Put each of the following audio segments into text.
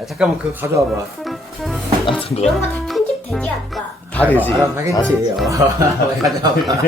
야, 잠깐만 그거 가져와봐. 거? 이런 거다 편집되지 아빠? 다 되지. 알아서 하겠지. 어. 가져와봐.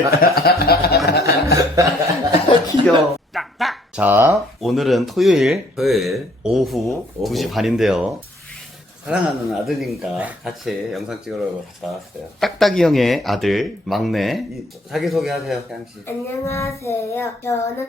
귀여워. 자, 오늘은 토요일 토요일 오후 오후. 2시 반인데요. 사랑하는 아들님과 같이 영상 찍으러 갔다 왔어요. 딱딱이 형의 아들, 막내. 이, 자기소개하세요, 깡씨. 안녕하세요. 저는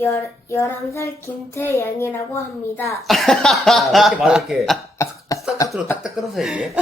열, 11살 김태양이라고 합니다. 야, 이렇게 말을 이렇게 스타카트로 딱딱 끊어서 얘기해?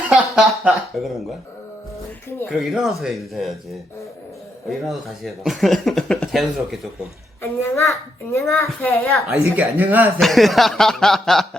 왜 그러는 거야? 어, 그냥. 그럼 일어나서 인사해야지. 어, 일어나서 다시 해봐. 자연스럽게 조금. 안녕하, 안녕하세요. 아, 이렇게 안녕하세요.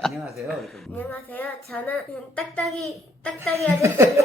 안녕하세요. 이렇게. 안녕하세요. 저는 딱딱이, 딱딱이 아저씨예요.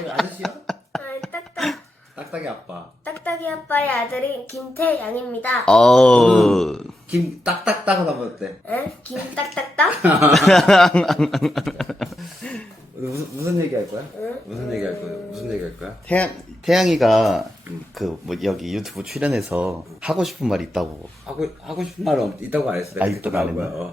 이거 아저씨요? 아, 딱딱, 딱딱이 아빠. 딱딱이 아빠의 아들인 김태양입니다. 어우. 김 딱딱딱을 하면 어때? 에? 김딱딱딱? 우리 무슨, 무슨 얘기 할 거야? 응? 무슨 얘기 할 거야? 무슨 얘기 할 거야? 태양, 태양이가 그 뭐 여기 유튜브 출연해서 하고 싶은 말 있다고. 하고, 하고 싶은 말 없- 있다고 안 했어. 아, 내가 그때 안 나온 했나? 거야. 어.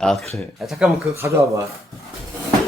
아, 그래. 야, 잠깐만 그거 가져와봐.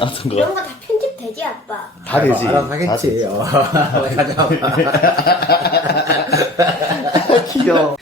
어떤 이런 거? 거다 편집되지 아빠? 다 되지. 알아서 다 하겠지. 어. 가져와봐. 귀여워.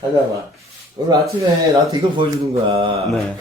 가져와봐. 오늘 아침에 나한테 이걸 보여주는 거야. 네.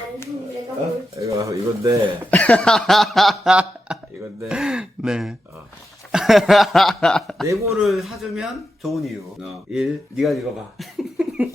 내가 어? 뭘. 이거, 이건데. 이건데. 네. 레고를 사주면 좋은 이유. 어. 1. 네가 읽어봐. 1.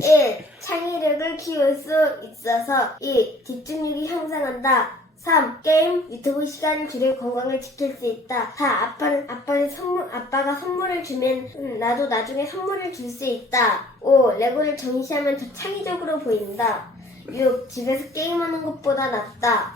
창의력을 키울 수 있어서 2. 집중력이 향상한다 3. 게임, 유튜브 시간을 줄여 건강을 지킬 수 있다 4. 아빠는, 아빠는 선물, 아빠가 선물을 주면 음, 나도 나중에 선물을 줄 수 있다 5. 레고를 전시하면 더 창의적으로 보인다 6. 집에서 게임하는 것보다 낫다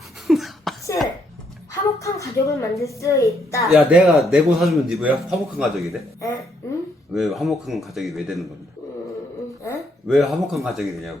7. 화목한 가족을 만들 수 있다 야, 내가 레고 사주면 네왜 화목한 가족이 돼? 에? 응? 왜 화목한 가족이 왜 되는 건데? 음, 에? 왜 화목한 가족이 되냐고.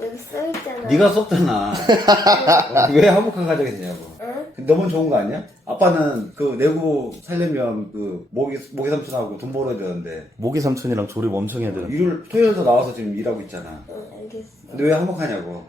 여기 써있잖아 네가 썼잖아. 어, 왜 화목한 가족이 되냐고. 응? 너무 좋은 거 아니야? 아빠는 그 내고 살려면 그 모기 모기 삼촌하고 돈 벌어야 되는데 모기 삼촌이랑 조립 엄청 해야 되는. 일요일 토요일도 나와서 지금 일하고 있잖아. 응, 알겠어 근데 왜 화목하냐고.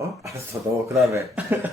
어? 알았어. 너 그다음에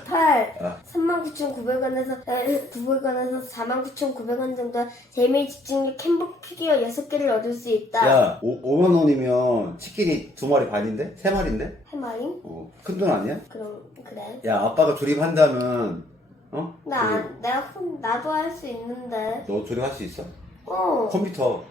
8. 아. 39,900원에서 900원에서 49,900원 정도 재미 집중력 행복 피규어 6개를 얻을 수 있다. 야 5, 만 원이면 치킨이 두 마리 반인데? 세 마리인데? 해마임? 어, 큰 돈 아니야? 그럼 그래. 야 아빠가 조립한다면 어? 나 안- 내가 혼, 나도 할 수 있는데. 너 조립할 수 있어? 어. 컴퓨터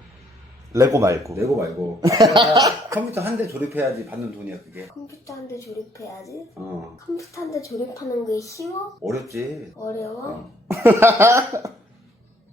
레고 말고. 내고 말고 아빠가 컴퓨터 한 대 조립해야지 받는 돈이야 그게 컴퓨터 한 대 조립해야지. 어 컴퓨터 한 대 조립하는 게 쉬워? 어렵지 어려워? 어.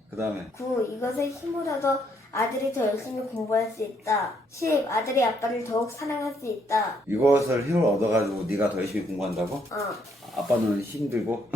그 다음에 9. 이것을 힘을 얻어 아들이 더 열심히 공부할 수 있다. 10. 아들이 아빠를 더욱 사랑할 수 있다. 이것을 힘을 얻어가지고 네가 더 열심히 공부한다고? 어. 아빠는 힘들고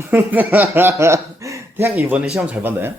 태양이 이번에 시험 잘 봤나요?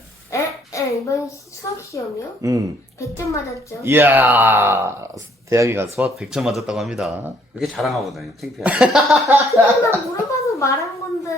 이번 수학 시험이요? 응. 100점 맞았죠? 이야. 태양이가 수학 100점 맞았다고 합니다. 그렇게 자랑하고 다녀 창피해 그냥 나 물어봐서 말한 건데.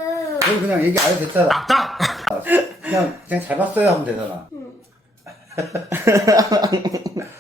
그럼 그냥 얘기 안 해도 됐잖아 그냥 그냥 잘 봤어요 하면 되잖아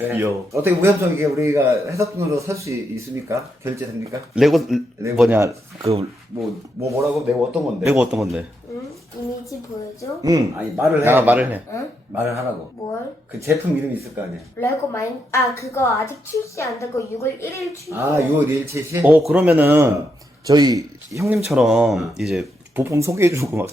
그래. 귀여워. 어떻게 무협정 이게 우리가 회사 돈으로 살 수 있습니까? 결제 됩니까? 레고, 레고. 뭐냐, 그, 뭐, 뭐 뭐라고? 내가 어떤 건데? 레고 어떤 건데? 응? 이미지 보여줘? 응. 아니 말을 해 아, 말을 해. 응? 말을 하라고 뭘? 그 제품 이름이 있을 거 아니야 레고 마인, 아, 그거 아직 출시 안 되고 6월 1일 출시. 아 6월 2일 채시? 어, 그러면은, 저희 형님처럼 이제 부품 소개해주고 막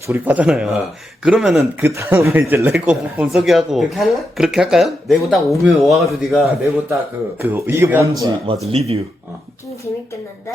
조립하잖아요. 어. 그러면은 그 다음에 이제 레고 부품 소개하고. 그렇게 할래? 그렇게 할까요? 내고 딱 오면 와가지고 네가 내고 딱그 그, 이게 뭔지, 맞아, 리뷰. 어. 좀 재밌겠는데?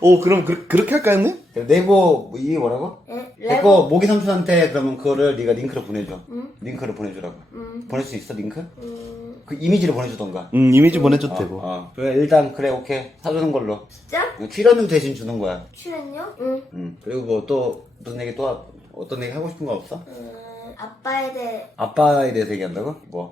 오, 그럼 그, 그렇게 할까요, 형님? 내고 뭐 이게 뭐라고? 예? 내거 모기 삼촌한테 그러면 그거를 네가 링크를 보내줘. 응? 링크를 보내주라고. 음, 보낼 수 있어 링크? 음, 그 이미지를 보내주던가. 음, 이미지 보내줘도 어, 되고. 어. 그래 일단 그래 오케이 사주는 걸로. 진짜? 출연료 대신 주는 거야. 출연료? 응. 응. 그리고 뭐 또 무슨 얘기 또 하- 어떤 얘기 하고 싶은 거 없어? 음, 아빠에 대해, 아빠에 대해서 얘기한다고? 뭐?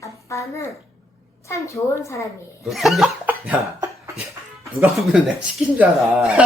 아빠는 참 좋은 사람이에요. 너 준비 야. 야, 누가 보면 내가 시킨 줄 알아.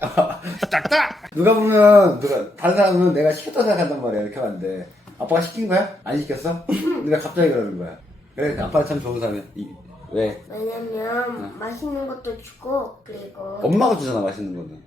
딱딱! 누가 보면, 누가, 다른 사람은 내가 시켰다 생각한단 말이야. 이렇게 돼. 아빠가 시킨 거야? 안 시켰어? 근데 갑자기 그러는 거야. 그래, 아빠 참 좋은 사람이야. 이- 왜? 왜냐면 맛있는 것도 주고 그리고 엄마가 주잖아 맛있는 거는.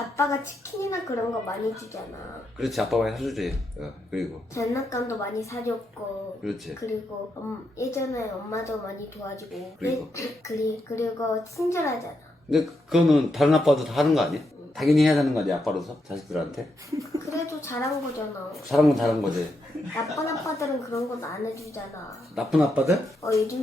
아빠가 치킨이나 그런 거 많이 주잖아. 그렇지 아빠가 많이 사주지. 어, 그리고 장난감도 많이 사줬고 그렇지. 그리고 엄- 예전에 엄마도 많이 도와주고 그리고? 그, 그리, 그리고 친절하잖아. 근데 그거는 다른 아빠도 다 하는 거 아니야? 당연히 해야 되는 거 아니야 아빠로서 자식들한테? 그래도 잘한 거잖아. 잘한 건 잘한 거지. 나쁜 아빠들은 그런 건 안 해주잖아. 나쁜 아빠들? 어 요즘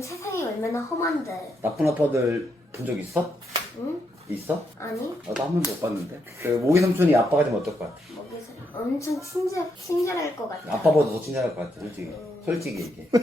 세상이 얼마나 험한데. 나쁜 아빠들 본 적 있어? 응? 있어? 아니? 나도 한 번도 못 봤는데. 그 모기 삼촌이 아빠가 되면 어떨 것 같아? 먹여서 엄청 친절 친절할 것 같아. 아빠보다 더 친절할 것 같아 솔직히. 솔직히 이게.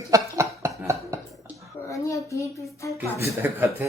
아니야 비슷비슷할 것 같아. 비슷비슷할 것 같아?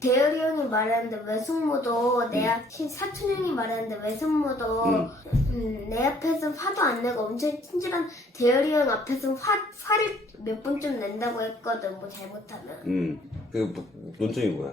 대열이 형이 말하는데 외숙모도 내 앞, 사촌 형이 말하는데 외숙모도 음. 음, 내 앞에서 화도 안 내고 엄청 친절한 대열이 형 앞에서 화, 화를 몇 번쯤 낸다고 했거든 뭐 잘못하면 응. 그 뭐, 논점이 뭐야?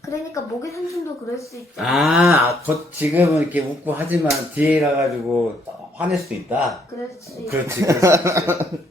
그러니까 목의 삼촌도 그럴 수 있잖아 아, 거, 지금은 이렇게 웃고 하지만 뒤에 가가지고 화낼 수도 있다. 수있 그렇지. 그렇지.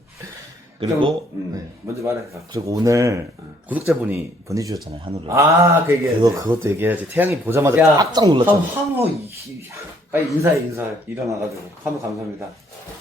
그리고 음, 네. 먼저 말해. 그리고 오늘 구독자분이 보내주셨잖아요 한우를. 아, 그 얘기해. 그거 그것도 얘기해야지. 태양이 보자마자 깜짝 놀랐잖아. 한우, 이- 빨리 인사해, 인사해. 일어나가지고. 한우 감사합니다.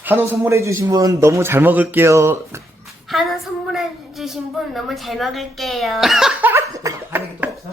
한우 선물해주신 분 너무 잘 먹을게요. 하나 선물해 주신 분 너무 잘 먹을게요 할 얘기 또 없어?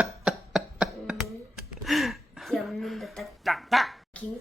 이 없는데 딱 딱 딱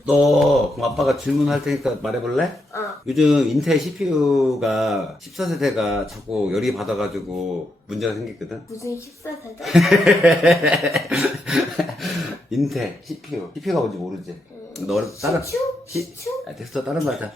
너, 그럼 아빠가 질문할 테니까 말해볼래? 어 요즘 인텔 CPU가 14세대가 자꾸 열이 받아가지고 문제가 생겼거든? 무슨 14세대? 인텔 CPU. CPU가 뭔지 모르지? 너 다른 시추? 시- 시추? 아, 됐어 다른 거 하자.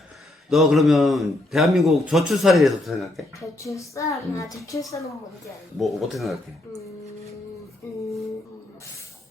너 그러면 대한민국 저출산에 대해서 어떻게 생각해? 저출산 아 저출산은 뭔지 알지 뭐 어떻게 생각해? 음, 음,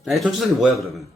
아니 저출산이 뭐야 그러면?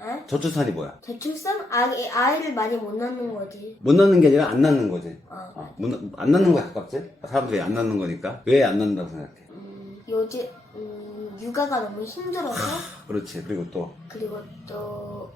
에? 저출산이 뭐야? 저출산? 아이, 아이를 많이 못 낳는 거지. 못 낳는 게 아니라 안 낳는 거지. 어. 어, 못 낳- 안 낳는 거야 가깝지? 사람들이 안 낳는 거니까 왜 안 낳는다고 생각해? 음, 요즘, 음, 육아가 너무 힘들어서, 그렇지. 그리고 또 그리고 또,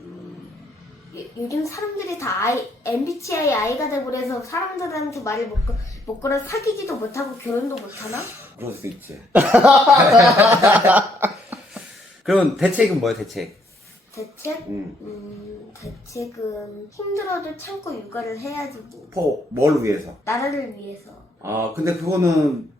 음, 요- 요즘 사람들이 다 아이, MBTI 아이가 돼버려서 사람들한테 말을 못, 걸- 못 걸어 사귀지도 못하고 결혼도 못하나? 그럴 수 있지. 그러면 대책은 뭐야 대책? 대책? 음. 음, 대책은 힘들어도 참고 육아를 해야지 뭐. 포, 뭘 위해서? 나라를 위해서. 아 근데 그거는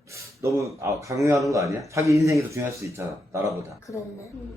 너무 아, 강요하는 거 아니야? 자기 인생이 더 중요할 수 있잖아 나라보다. 그렇네. 음.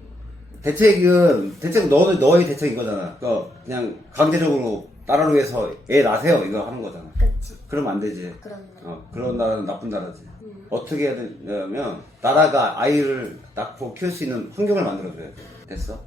대책은 대책 너 너의 대책 이거잖아. 그 그냥 강제적으로 나라를 위해서 애 낳으세요 이거 하는 거잖아. 그치. 그러면 안 되지. 그렇네. 어, 그런 나라는 나쁜 나라지. 음. 어떻게 해야 되냐면 나라가 아이를 낳고 키울 수 있는 환경을 만들어줘야 돼. 됐어?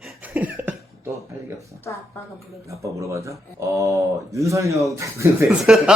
또 할 얘기 없어? 또 아빠가 물어봐. 아빠 물어봐줘. 어 윤석열 대통령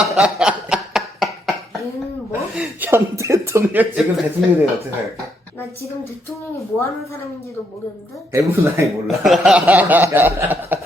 음, 뭐? 현 대통령 지금 대통령에 대해 어떻게 생각해? 나 지금 대통령이 뭐 하는 사람인지도 모르는데? 대부분 사람이 몰라.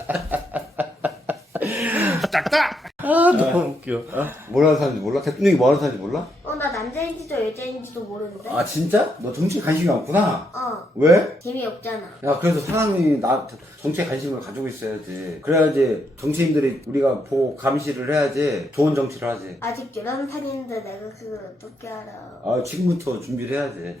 아 너무 웃겨. 어? 뭘 하는 사람인지 몰라? 대통령이 뭐 하는 사람인지 몰라? 어, 나 남자인지도 여자인지도 모르는데? 아 진짜? 너 정치에 관심이 없구나. 어, 왜? 재미없잖아. 야 그래서 사람이 나 정치에 관심을 가지고 있어야지. 그래야지 정치인들이 우리가 보고 감시를 해야지 좋은 정치를 하지. 아직 11살인데 내가 그걸 어떻게 알아. 아 지금부터 준비를 해야지.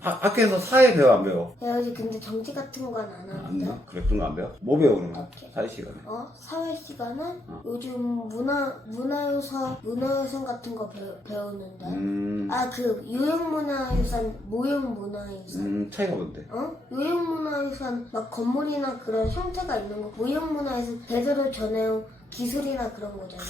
하- 학교에서 사회 배워 안 배워? 배우지, 근데 정치 같은 건 안 안 하는데? 나? 그래 그런 거 안 배워? 뭐 배워 그러면? 오케이. 사회 시간에. 어? 사회 시간은 어. 요즘 문화, 문화유산, 문화유산 같은 거 배우, 배우는데? 음, 아, 그, 유형문화유산, 무형문화유산. 음 차이가 뭔데? 어? 무형문화유산 막 건물이나 그런 형태가 있는 거 무형문화에서 대대로 전해온 기술이나 그런 거잖아.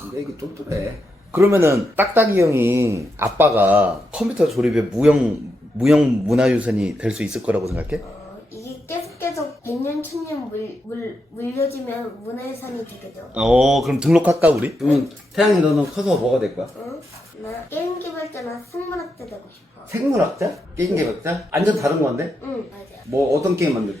근데 이게 똘똘해. 그러면은 딱딱이 형이 아빠가 컴퓨터 조립에 무형 무형 문화유산이 될 수 있을 거라고 생각해? 어, 이게 계속 계속 100년, 1000년 물, 물, 물려지면 문화유산이 되겠죠. 어 그럼 등록할까 우리? 그러면 태양이 너는 커서 뭐가 될 거야? 응? 나 게임 개발자나 생물학자 되고 싶어. 생물학자? 게임 개발자? 완전 다른 건데? 응, 맞아. 뭐 어떤 게임 만들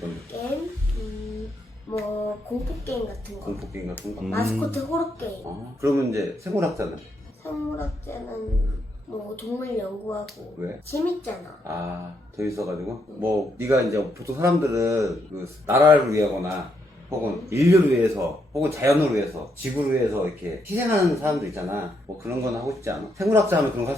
건데? 게임, 음, 뭐 공포 게임 같은 거, 공포 게임 같은 거? 마스코트 호러 게임. 어, 그러면 이제 생물학자는 생물학자는 뭐 동물 연구하고 왜? 재밌잖아. 아 재밌어가지고 뭐 네가 이제 보통 사람들은 그 나라를 위하거나 혹은 인류를 위해서 혹은 자연을 위해서 지구를 위해서 이렇게 희생하는 사람들 있잖아 뭐 그런 건 하고 싶지 않아 생물학자 하면 그런 거 할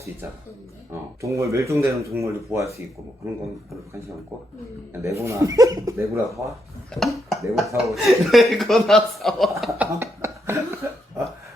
수 있잖아. 어, 동물 멸종되는 동물도 보호할 수 있고 뭐 그런 건 별로 관심 없고 음. 그냥 내고나 내고라 사와 내고 사오고 이거 나 사와.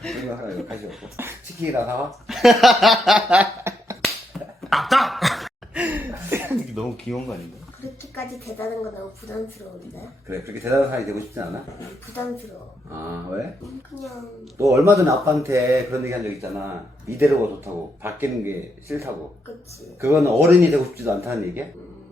내고나 사와 이거 관심 없고 이게 너무 귀여운 거 아닌가? 그렇게까지 대단한 건 너무 부담스러운데. 그래 그렇게 대단한 사람이 되고 싶진 않아 부담스러워. 아 왜? 그냥 너 얼마 전에 아빠한테 그런 얘기 한 적 있잖아 이대로가 좋다고 바뀌는 게 싫다고 그치. 그거는 어른이 되고 싶지도 않다는 얘기야? 음, 음,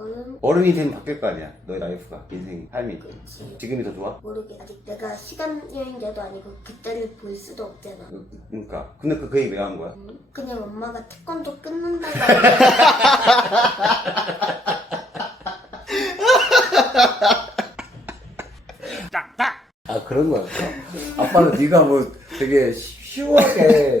어른 어른이 되면 바뀔 거 아니야 너의 라이프가 인생이 삶이 그치. 지금이 더 좋아? 모르게 아직 내가 시간 여행자도 아니고 그때를 볼 수도 없잖아. 그- 그러니까 근데 그, 그 얘기 왜 한 거야? 음, 그냥 엄마가 태권도 끊는다고 아 그런 거였어? 아빠는 네가 뭐 되게 시- 심오하게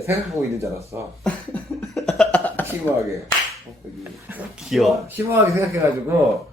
생각하고 있는 줄 알았어 심오하게. 귀여워. 심오하게 생각해가지고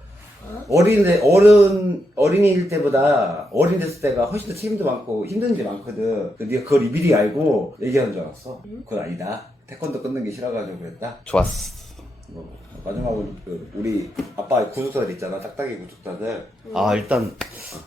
어린 어른 어린이일 때보다 어린 됐을 때가 훨씬 더 책임도 많고 힘든 게 많거든. 근데 네가 그걸 미리 알고 얘기하는 줄 알았어. 그건 아니다. 태권도 끊는 게 싫어가지고 그랬다. 좋았어. 뭐, 마지막으로 그 우리 아빠 구독자들 있잖아. 딱딱이 구독자들. 아 일단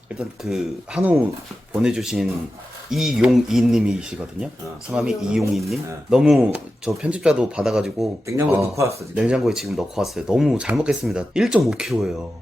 일단 그 한우 보내주신 이용이님이시거든요. 어. 성함이 이용이님. 어. 너무 저 편집자도 받아가지고 냉장고에 아, 넣고 왔어, 지금. 냉장고에 지금 넣고 왔어요. 너무 잘 먹겠습니다. 1.5kg예요.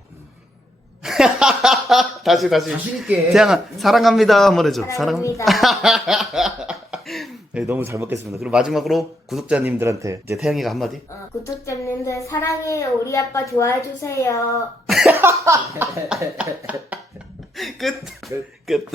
다시 다시. 자신 있게. 태양아 사랑합니다 한번 해줘. 사랑합니다. 사랑합니다. 네, 너무 잘 먹겠습니다. 그리고 마지막으로 구독자님들한테 이제 태양이가 한마디. 어, 구독자님들 사랑해요. 우리 아빠 좋아해 주세요. 끝. 끝. 끝.